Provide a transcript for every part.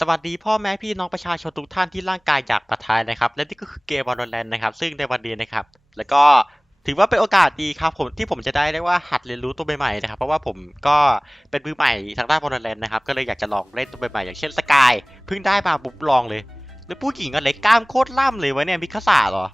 สวัสดีพ่อแม่พี่น้องประชาชนทุกท่านที่ร่างกายอยากประทายนะครับ และนี่ก็คือเกม Valorant นะครับ ซึ่งในวันนี้นะครับ แล้วก็ถือว่าเป็นโอกาสดีครับผมที่ผมจะได้เรียกว่าหัดเรียนรู้ตัวใหม่ๆนะครับ เพราะว่าผมก็เป็นมือใหม่ทางด้าน Valorant นะครับ ก็เลยอยากจะลองเล่นตัวใหม่ๆอย่างเช่นสกายเพิ่งได้มาปุ๊บลองเลยแล้วผู้หญิงอะไรกล้ามโคตรล่ำเลยวะเนี่ยมิคาสาเหรอ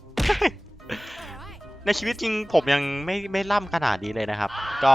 ในชีวิตจริงผมยังไม่ไม่ล่ำขนาดนี้เลยนะครับ ก็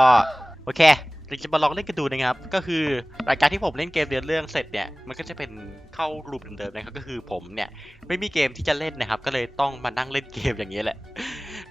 โอเค เราจะมาลองเล่นกันดูนะครับ ก็คือรายการที่ผมเล่นเกมเรียนเรื่องเสร็จเนี่ย มันก็จะเป็นเข้ารูปเดิมๆนะครับ ก็คือผมเนี่ยไม่มีเกมที่จะเล่นนะครับ ก็เลยต้องมานั่งเล่นเกมอย่างนี้แหละ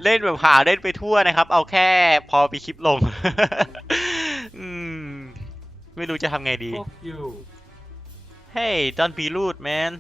เล่นแบบหาเล่นไปทั่วนะครับ เอาแค่พอมีคลิปลง อืม ไม่รู้จะทำไงดี Fuck you. Hey don't be rude man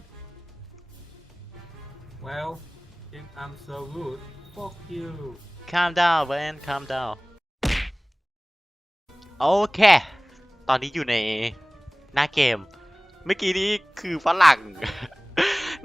Well, if I'm so rude, fuck you. calm down man calm down โอเค ตอนนี้อยู่ในหน้าเกม เมื่อกี้นี้คือฝรั่ง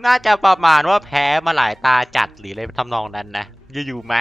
น่าจะประมาณว่าแพ้มาหลายตาจัดหรืออะไรทำนองนั้นนะ อยู่ๆมา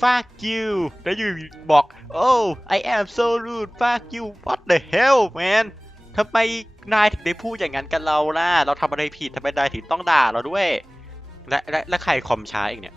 fuck you แล้วอยู่บอก oh I am so rude fuck you what the hell man ทำไมนายถึงได้พูดอย่างนั้นกับเราล่ะ เราทำอะไรผิดทำไมนายถึงต้องด่าเราด้วย และและและใครคอมช้าอีกเนี่ย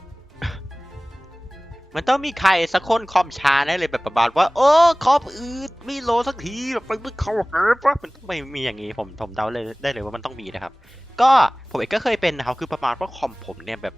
มันต้องมีใครสักคนคอมช้าแน่เลยแบบประมาณว่า โอ้คอมอืดไม่โลสักทีแบบไปไม่เข้าหาปะมันต้องไม่มีอย่างนี้ผมผมเดาเลยได้เลยว่ามันต้องมีนะครับ ก็ผมเองก็เคยเป็นนะครับคือประมาณว่าคอมผมเนี่ยแบบ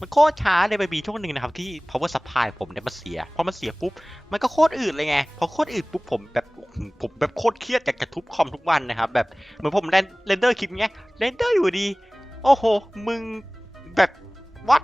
มันโคตรช้าเลยไปมีช่วงหนึ่งนะครับที่ power supply ผมเนี่ยมันเสีย พอมันเสียปุ๊บ มันก็โคตรอืดเลยไง พอโคตรอืดปุ๊บผมแบบผมแบบโคตรเครียดอยากจะทุบคอมทุกวันนะครับ แบบเหมือนผมเรนเรนเดอร์คลิปเงี้ยเรนเดอร์อยู่ดี โอ้โห มึงแบบวัด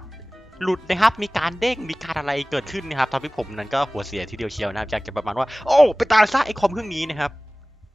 หลุดนะครับ มีการเด้ง มีการอะไรเกิดขึ้นนะครับทำให้ผมนั้นก็หัวเสียทีเดียวเชียวนะครับอยากจะประมาณว่า โอ้ ไปตายซะไอคอมเครื่องนี้นะครับ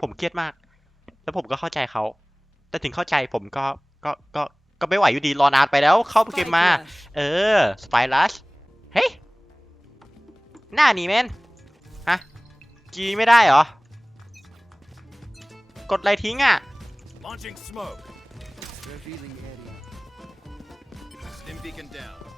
ผมเครียดมาก แล้วผมก็เข้าใจเขา แต่ถึงเข้าใจผมก็ ก็ ก็ ก็ไม่ไหวอยู่ดี รอนานไปแล้ว เข้าเกมมา เออ สไปรัส เฮ้ย หน้าหนีแมนฮะ จีไม่ได้เหรอ กดอะไรทิ้งอะ Launching smoke. Revealing area. Stim beacon down.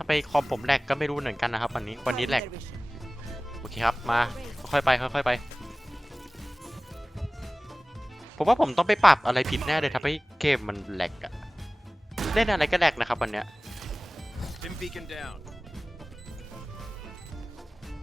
ถ้าไปคอมผมแหลกก็ไม่รู้เหมือนกันนะครับวันนี้วันนี้แหลกโอเคครับมาค่อยๆไปค่อยๆไป ผมว่าผมต้องไปปรับอะไรผิดแน่เลยทำให้เกมมันแหลกอะเล่นอะไรก็แหลกนะครับวันเนี้ย Stim beacon down.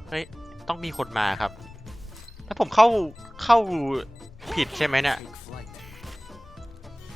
เฮ้ยต้องมีคนมาครับ ถ้าผมเข้าเข้าผิดใช่ไหมเนี่ย Take flight.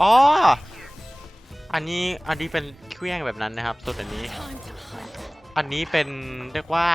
อ๋ออันนี้อันนี้เป็น เครื่องแบบนั้นนะครับส่วนอันนี้ อันนี้เป็นเรียกว่า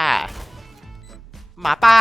หมาป่า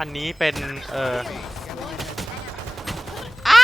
อันนี้เป็นเอ่ออ้า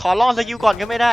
ขอลองสกิลก่อนก็ไม่ได้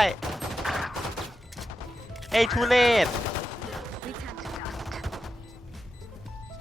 เอ้ยทุเรศ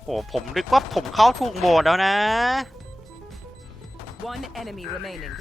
โอ้ผมนึกว่าผมเข้าถูกโหมดแล้วนะ One enemy remaining.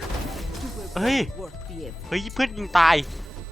เฮ้ย Worth the effort. เฮ้ยเพื่อนยิงตาย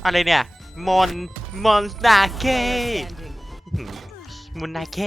อะไรเนี่ย มอนมอนนาเค Standing. มุนนาเค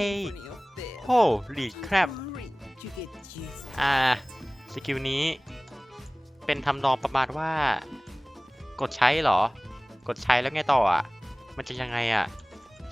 โอ้ลีดครับ You get juiced. อ่าสกิลนี้ เป็นทำนองประมาณว่า กดใช้เหรอ กดใช้แล้วไงต่ออะ มันจะยังไงอะ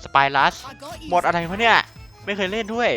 สปายลัสหมดอะไรวะเนี่ย ไม่เคยเล่นด้วย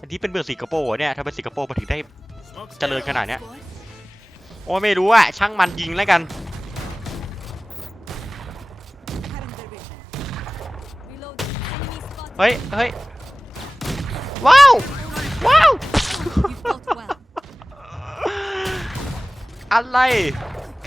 อันนี้เป็นเมืองสิงคโปร์เหรอเนี่ยทำไมสิงคโปร์มาถึงได้ Smoke's เจริญ down. ขนาดเนี้ยโอ้ยไม่รู้อะช่างมันยิงแล้วกัน เฮ้ย เฮ้ย ว้าว ว้าว อะไร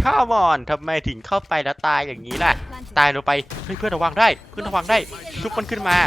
ข้ามอนทำไมถึงเข้าไปแล้วตายอย่างนี้ล่ะ ตายลงไป เฮ้ยเพื่อนระวังได้ เพื่อนระวังได้ชุบมันขึ้นมา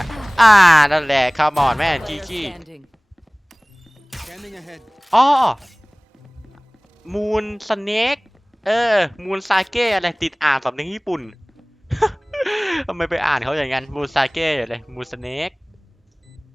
อ่า นั่นแหละข้ามอนแม่จี Player จี standing. Scanning ahead. อ๋อมูนสเน็กเออ มูนซาเก้อะไรติดอ่านสำเนียงญี่ปุ่น ทำไมไปอ่านเขาอย่างนั้นมูซาเก้อะไรมูสเนก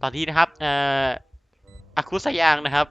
ตอนนี้นะครับเอ่ออาคุสยางนะครับ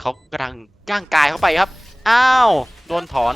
เขากำลังย่างกายเข้าไปครับ อ้าว โดนถอน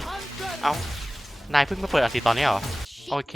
เอ้านายเพิ่งมาเปิดอาสีตอนนี้เหรอ โอเค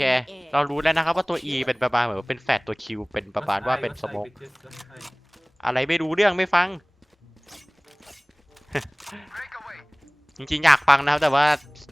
เรารู้แล้วนะครับว่าตัว E เป็นประมาณเหมือนเป็นแฟดตัว Q เป็นประมาณว่าเป็นสโมกอะไรไม่รู้เรื่องไม่ฟัง จริงๆ อยากฟังนะครับ แต่ว่า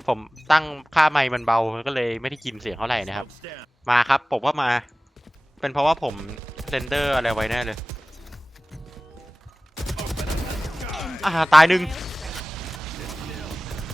ผมตั้งค่าไมค์มันเบาก็เลยไม่ได้ยินเสียงเท่าไหร่นะครับ มาครับ ผมว่ามา เป็นเพราะว่าผมเรนเดอร์อะไรไว้แน่เลยอ่าตายหนึ่ง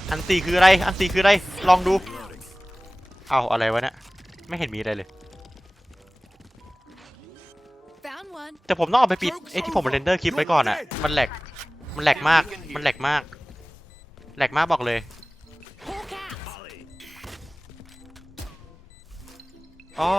อันตีคืออะไร อันตีคืออะไร ลองดู เอาอะไรวะเนี่ย ไม่เห็นมีอะไรเลย Found one. แต่ผมต้องเอาไปปิดไอ้ที่ผมเรนเดอร์คลิปไว้ก่อนอะมันแหลก มันแหลกมาก มันแหลกมาก แหลกมากบอกเลย อ๋อ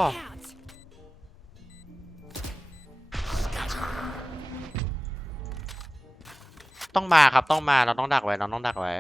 ต้องมาครับต้องมาเราต้องดักไว้เราต้องดักไว้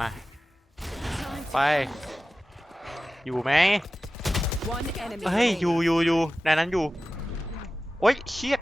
มา ไป อยู่ไหมเฮ้ยอยู่อยู่อยู่ในนั้นอยู่โอ๊ยเชียด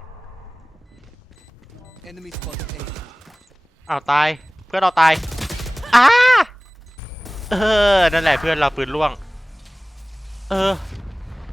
Enemy spotted A. อ้าวตายเพื่อนเราตายอ้าเออนั่นแหละเพื่อนเราปืนล่วง เออ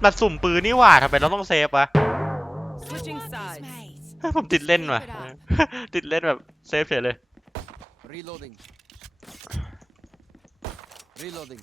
นัดสุ่มปืนนี่หว่าทำไมเราต้องเซฟวะ Switching sides. ผมติดเล่นว่ะ ติดเล่นแบบเซฟเฉยเลย Reloading. Reloading.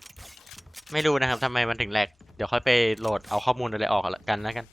ไม่รู้นะครับทำไมมันถึงแหลก เดี๋ยวค่อยไปโหลดเอาข้อมูลอะไรออกกันแล้วกัน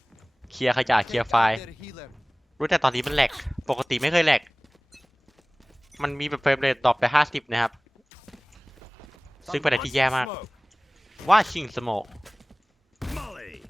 เคลียร์ขยะเคลียร์ไฟล์ Their healer. รู้แต่ตอนนี้มันแหลก ปกติไม่เคยแหลก มันมีแบบเฟรมเรทดรอปไป50 นะครับ ซึ่งเป็นอะไรที่แย่มาก Smoke. ว่าชิงสโมก Molly.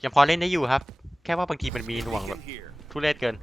ยังพอเล่นได้อยู่ครับ แค่ว่าบางทีมันมีหน่วงแบบ Beacon here. ทุเรศเกิน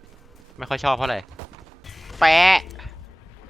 ไม่ค่อยชอบเท่าไหร่แปะ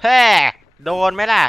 แฮ่โดนไหมล่ะ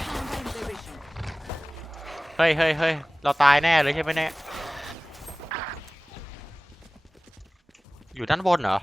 Counting the vision. เฮ้ยเฮ้ยเฮ้ยเราตายแน่เลยใช่ไหมเนี่ย อยู่ด้านบนเหรอ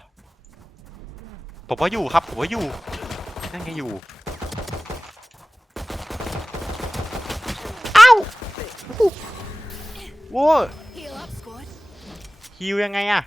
ผมว่าอยู่ครับ ผมว่าอยู่ นั่นไงอยู่เอ้า โว้ย Heal up, squad. ฮิวยังไงอะ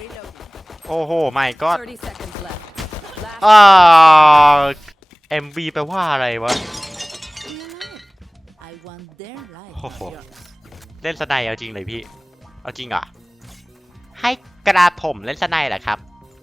Reloading. โอ้โหไม่ก็30 seconds left. Last อ่า MV แปลว่าอะไรวะ I want their life. Ho, ho. not yours. เล่นสไนด์เอาจริงเลยพี่ เอาจริงเหรอให้กระผมเล่นสไนด์เหรอครับ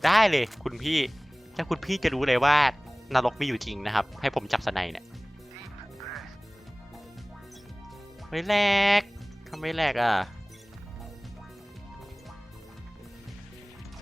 ได้เลยคุณพี่แล้วคุณพี่จะรู้เลยว่านรกมีอยู่จริงนะครับ ให้ผมจับสไนด์เนี่ย ไม่แหลกทำไมแหลกอะ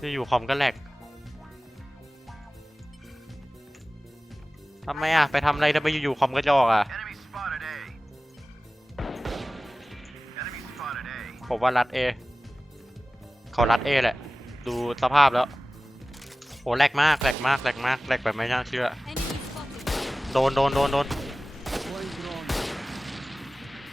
จะอยู่คอมก็แหลกทำไมอะ ไปทำอะไรทำไมอยู่ๆคอมก็จอกอะ ผมว่ารัดเอเขารัดเอแหละ ดูสภาพแล้วโอ้แหลกมากแหลกมากแหลกมากแหลกแบบไม่น่าเชื่อ โดนโดนโดนโดน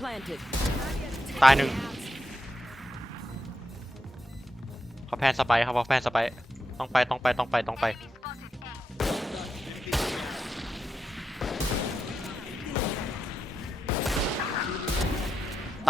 planted. ตายหนึ่งเขาแพนสไปร์เขาบอกแพนสไปร์ต้องไปต้องไปต้องไปต้องไป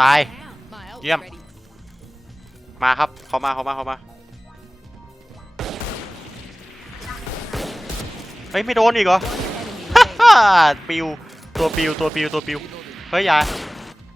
ตาย My ult's Yep. ready. มาครับเขามาเขามาเขามาเฮ้ยไม่โดนอีกเหรอ One enemy ฮ่า remaining. ปิวตัวปิวตัวปิวตัวปิวเฮ้ยอยา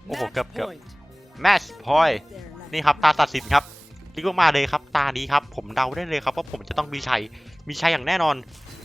โอ้โห Match เกือบเกือบ point. แมชพอย Their life. นี่ครับตาตัดสินครับลิกมาเลยครับ ตานี้ครับ ผมเดาได้เลยครับว่าผมจะต้องมีชัยมีชัยอย่างแน่นอน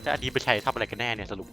จะอดีตไปชัยทำอะไรกันแน่เนี่ยสรุป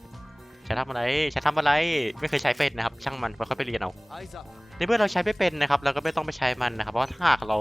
ใช้ทำอะไรใช้ทำอะไรไม่เคยใช้เป็นนะครับ ช่างมันค่อยๆไปเรียนเอา Eyes up. ในเมื่อเราใช้ไม่เป็นนะครับ เราก็ไม่ต้องไปใช้มันนะครับ เพราะว่าถ้าหากเรา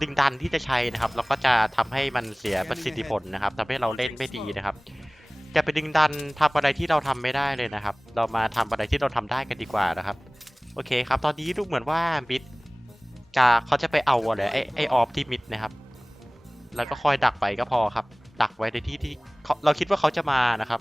ดึงดันที่จะใช้นะครับ เราก็จะทำให้มันเสียประสิทธิผลนะครับทำให้เราเล่นไม่ดีนะครับอย่าไปดึงดันทำอะไรที่เราทำไม่ได้เลยนะครับ เรามาทำอะไรที่เราทำได้กันดีกว่านะครับ โอเคครับ ตอนนี้ดูเหมือนว่ามิดจะเขาจะไปเอาอะไรไอไอออฟที่มิดนะครับ แล้วก็คอยดักไปก็พอครับ ดักไว้ในที่ที่เขาเราคิดว่าเขาจะมานะครับ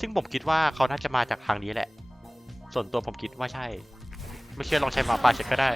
ซึ่งผมคิดว่าเขาน่าจะมาจากทางนี้แหละ ส่วนตัวผมคิดว่าใช่ ไม่เชื่อลองใช้หมาป่าเช็คก็ได้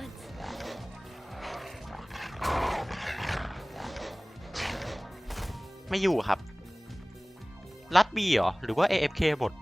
ไม่อยู่ครับ รัดบีเหรอ หรือว่า AFK หมด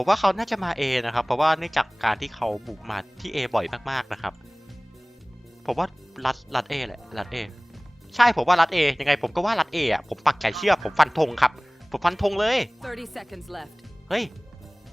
ผมว่าเขาน่าจะมา A นะครับ เพราะว่าเนื่องจากการที่เขาบุกมาที่ A บ่อยมากๆนะครับ ผมว่ารัดรัด A แหละรัด A ใช่ผมว่ารัด A ยังไง ผมก็ว่ารัด A อะผมปักใจเชื่อผมฟันธงครับ ผมฟันธงเลย30 seconds left. เฮ้ย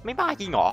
ไม่มาจริงเหรอ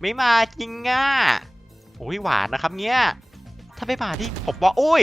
ไม่มาจริงอะโอ้ยหวานนะครับเนี้ยถ้าไม่มาที่ผมว่าโอ้ย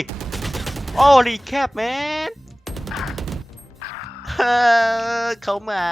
โอ้รีแคปแมนเขามา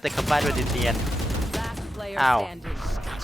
แต่เขามาโดยเนียน Last player Ow. standing.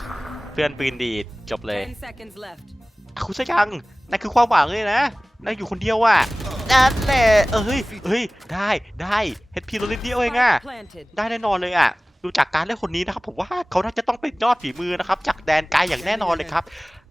ๆเพื่อนปืนดีดจบเลย10 seconds left. อะคุณสยังนั่นคือความหวังเลยนะนั่นอยู่คนเดียวว่ะนั่นแหละเอ้ยเอ้ยได้ได้เฮดพีโรลิดเดียวเองอะ Spike planted. ได้แน่นอนเลยอะ ดูจากการเล่นคนนี้นะครับ ผมว่าเขาน่าจะต้องเป็นยอดฝีมือนะครับ จากแดนไกลอย่างแน่นอนเลยครับ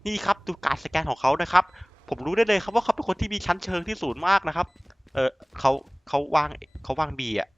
นี่ครับดูการสแกนของเขานะครับ ผมรู้ได้เลยครับว่าเขาเป็นคนที่มีชั้นเชิงที่สูงมากนะครับ เออเขาเขาวางเขาวางบีอะ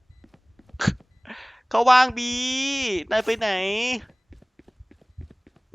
เขาวางบีนายไปไหน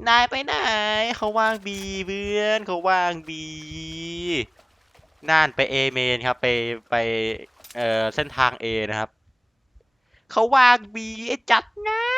นายไปไหน เขาวางบีเพื่อนเขาวางบีน่านไปเอเมนครับ ไปไปเอ่อเส้นทางเอนะครับ เขาวางบีไอจัดเงา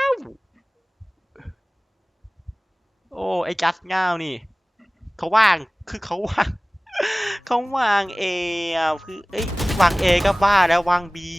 โอ้ไอจัดเงานี่เขาว่างคือเขาว่างเขาวางเออะคือเอ้ยวางเอก็บ้าแล้ววางบี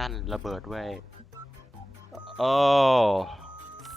นั่นระเบิดเว้ยโอ้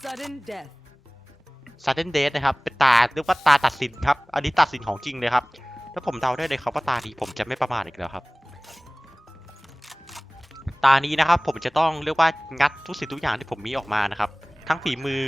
Sudden death. ซัดเดนเดนะครับ เป็นตาเรียกว่าตาตัดสินครับ อันนี้ตัดสินของจริงเลยครับ ถ้าผมเดาได้เลยครับว่าตานี้ผมจะไม่ประมาทอีกแล้วครับ ตานี้นะครับ ผมจะต้องเรียกว่างัดทุกสิ่งทุกอย่างที่ผมมีออกมานะครับ ทั้งฝีมือ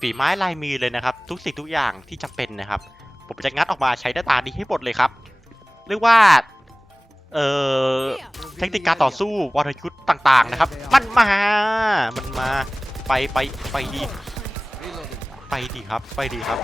ฝีไม้ลายมือเลยนะครับ ทุกสิ่งทุกอย่างที่จำเป็นนะครับ ผมจะงัดออกมาใช้ในตานี้ให้หมดเลยครับ เรียกว่า เอ่อเทคนิคการต่อสู้วรยุทธ์ต่างๆนะครับ มันมา มันมา ไปไปไปดี ไปดีครับ ไปดีครับ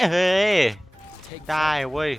เอ้ย ได้เว้ย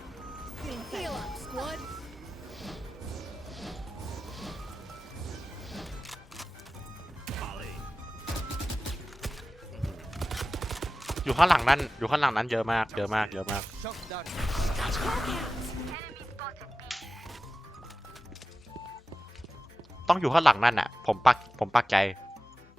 อยู่ข้างหลังนั้นอยู่ข้างหลังนั้นเยอะมาก เยอะมาก เยอะมาก ต้องอยู่ข้างหลังนั่นอะ ผมปักผมปักใจ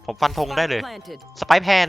ผมฟันธงได้เลย Planted. สไปแพน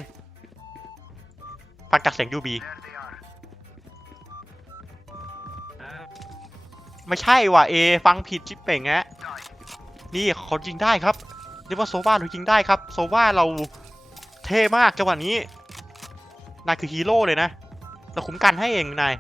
ฟังจากเสียงยูบี There they are. อ่าไม่ใช่ว่ะเอ ฟังผิดชิปเป่งฮะ Die. นี่เขายิงได้ครับเรียกว่าโซวาเรายิงได้ครับ โซวาเราเท่มากจังหวะนี้นายคือฮีโร่เลยนะ เราคุ้มกันให้เองนาย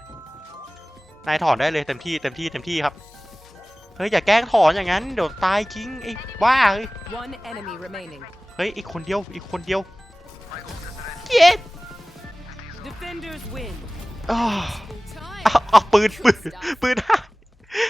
นายถอนได้เลยเต็มที่เต็มที่เต็มที่ครับ เฮ้ยอย่าแกล้งถอนอย่างนั้นเดี๋ยวตายจริงไอ้บ้าเฮ้ย One enemy remaining. เฮ้ยอีกคนเดียวอีกคนเดียว My ult is ready. เย็ด Defenders win. อ้าว Time. เอาเอาปืนปืนปืนหาย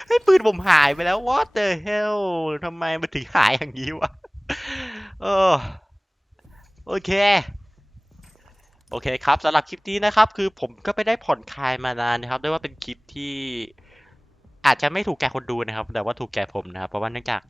เฮ้ยปืนผมหายไปแล้ว what the hell ทำไมมันถึงหายอย่างนี้วะเออโอเคโอเคครับสำหรับคลิปนี้นะครับ คือผมก็ไปได้ผ่อนคลายมานานนะครับด้วยว่าเป็นคลิปที่ อาจจะไม่ถูกแก่คนดูนะครับ แต่ว่าถูกแก่ผมนะครับ เพราะว่าเนื่องจาก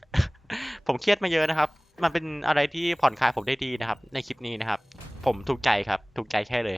ผมเครียดมาเยอะนะครับ มันเป็นอะไรที่ผ่อนคลายผมได้ดีนะครับ ในคลิปนี้นะครับ ผมถูกใจครับ ถูกใจแค่เลย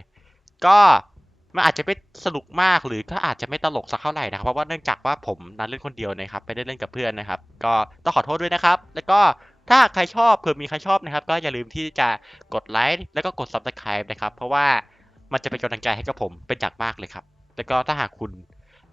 ก็มันอาจจะไม่สนุกมากหรือก็อาจจะไม่ตลกสักเท่าไหร่นะครับ เพราะว่าเนื่องจากว่าผมนั้นเล่นคนเดียวนะครับ ไม่ได้เล่นกับเพื่อนนะครับ ก็ต้องขอโทษด้วยนะครับ แล้วก็ถ้าใครชอบเผื่อมีใครชอบนะครับ ก็อย่าลืมที่จะกดไลค์แล้วก็กด subscribe นะครับ เพราะว่ามันจะเป็นกำลังใจให้กับผมเป็นอย่างมากเลยครับ แล้วก็ถ้าหากคุณ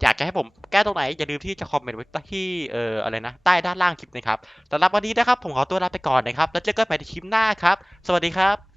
อยากจะให้ผมแก้ตรงไหน อย่าลืมที่จะคอมเมนต์ไว้ที่เอ่ออะไรนะ ใต้ด้านล่างคลิปนะครับสำหรับวันนี้นะครับ ผมขอตัวลาไปก่อนนะครับ แล้วเจอกันใหม่ในคลิปหน้าครับ สวัสดีครับ